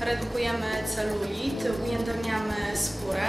redukujemy celulit, ujędrniamy skórę.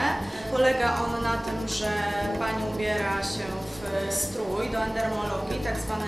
Polega on na tym, że pani ubiera się w strój do endermologii, tak zwany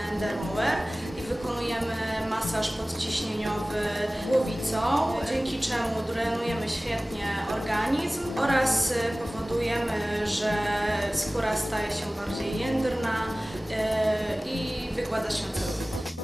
i wykonujemy masaż podciśnieniowy głowicą, dzięki czemu drenujemy świetnie organizm oraz powodujemy, że skóra staje się bardziej jędrna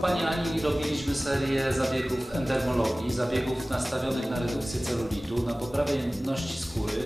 Pani Ani robiliśmy serię zabiegów endermologii, zabiegów nastawionych na redukcję celulitu, na poprawę jędrności skóry,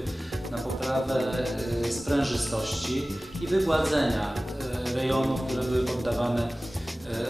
na poprawę e, sprężystości i wygładzenia e, rejonów, które były poddawane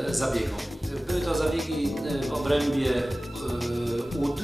e, zabiegom. Były to zabiegi w obrębie ud,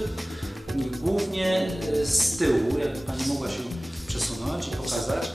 głównie z tyłu, jakby Pani mogła się przesunąć i pokazać.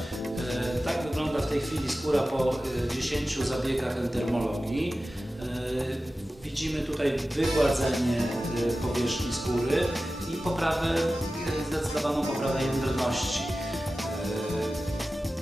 Tak wygląda w tej chwili skóra po e, 10 zabiegach endermologii. E, Widzimy tutaj wygładzenie e, powierzchni skóry i poprawę, e, zdecydowaną poprawę jędrności.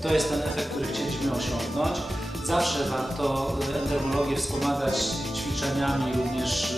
To jest ten efekt, który chcieliśmy osiągnąć. Zawsze warto e, endermologię wspomagać ćwiczeniami, również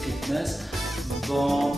fitness, bo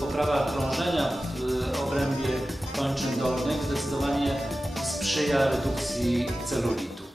poprawa krążenia w obrębie kończyn dolnych zdecydowanie sprzyja redukcji celulitu.